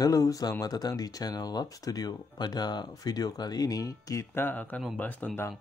Halo, selamat datang di channel Lab Studio. Pada video kali ini, kita akan membahas tentang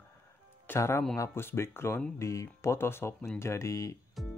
cara menghapus background di Photoshop menjadi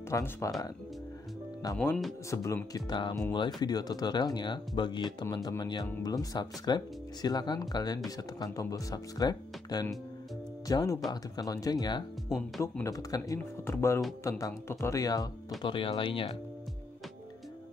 transparan. Namun, sebelum kita memulai video tutorialnya, bagi teman-teman yang belum subscribe, silakan kalian bisa tekan tombol subscribe dan jangan lupa aktifkan loncengnya untuk mendapatkan info terbaru tentang tutorial-tutorial lainnya.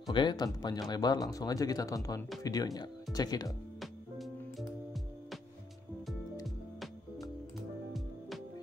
Oke, tanpa panjang lebar, langsung aja kita tonton videonya. Check it out.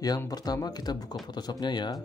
Yang pertama kita buka Photoshopnya ya,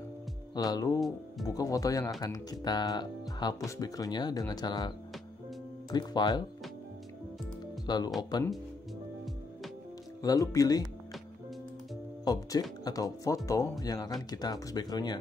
lalu buka foto yang akan kita hapus backgroundnya dengan cara klik file, lalu open, lalu pilih objek atau foto yang akan kita hapus backgroundnya.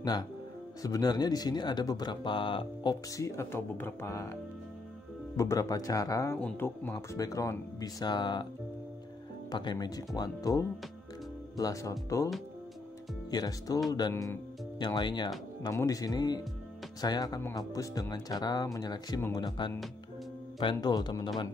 Nah, sebenarnya di sini ada beberapa opsi atau beberapa beberapa cara untuk menghapus background. Bisa pakai Magic Wand Tool, Lasso Tool, Erase Tool dan yang lainnya. Namun di sini saya akan menghapus dengan cara menyeleksi menggunakan Pen Tool, teman-teman.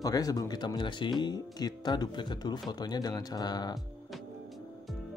Oke, sebelum kita menyeleksi, kita duplikat dulu fotonya dengan cara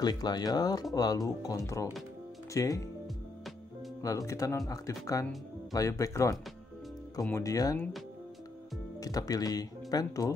klik layar lalu Ctrl C lalu kita nonaktifkan layer background. Kemudian kita pilih pen tool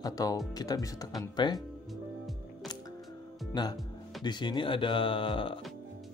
atau kita bisa tekan P. Nah di sini ada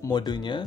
modenya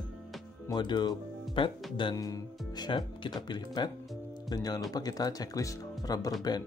mode pad dan shape. Kita pilih pad dan jangan lupa kita checklist rubber band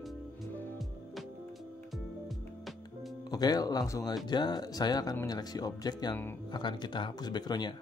Oke, langsung aja saya akan menyeleksi objek yang akan kita hapus backgroundnya.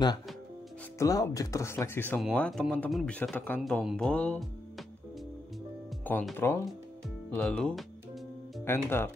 Nah, setelah objek terseleksi semua, teman-teman bisa tekan tombol Ctrl lalu Enter.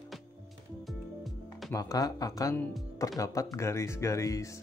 maka akan terdapat garis-garis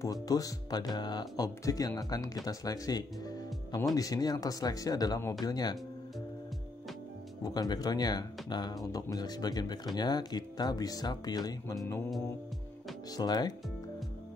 putus pada objek yang akan kita seleksi. Namun di sini yang terseleksi adalah mobilnya, bukan backgroundnya. Nah, untuk menyeleksi bagian backgroundnya, kita bisa pilih menu select,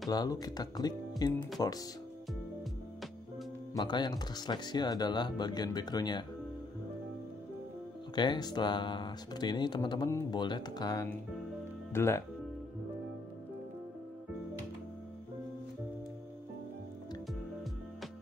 lalu kita klik inverse. Maka yang terseleksi adalah bagian backgroundnya. Oke, setelah seperti ini teman-teman boleh tekan delete.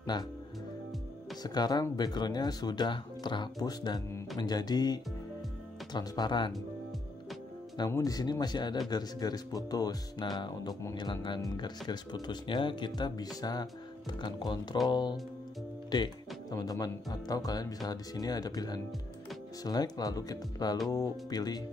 Nah, sekarang backgroundnya sudah terhapus dan menjadi transparan. Namun di sini masih ada garis-garis putus. Nah, untuk menghilangkan garis-garis putusnya, kita bisa tekan Ctrl D, teman-teman. Atau kalian bisa di sini ada pilihan select, lalu kita lalu pilih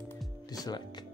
deselect.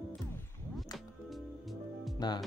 Nah,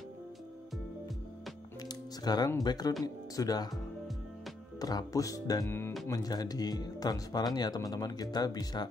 sekarang background sudah terhapus dan menjadi transparan ya teman-teman kita bisa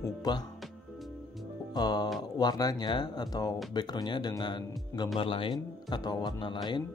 ubah uh, warnanya atau backgroundnya dengan gambar lain atau warna lain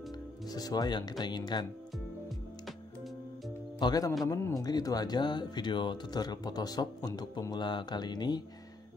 sesuai yang kita inginkan. Oke teman-teman mungkin itu aja video tutorial Photoshop untuk pemula kali ini.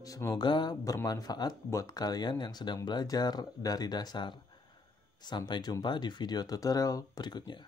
Semoga bermanfaat buat kalian yang sedang belajar dari dasar. Sampai jumpa di video tutorial berikutnya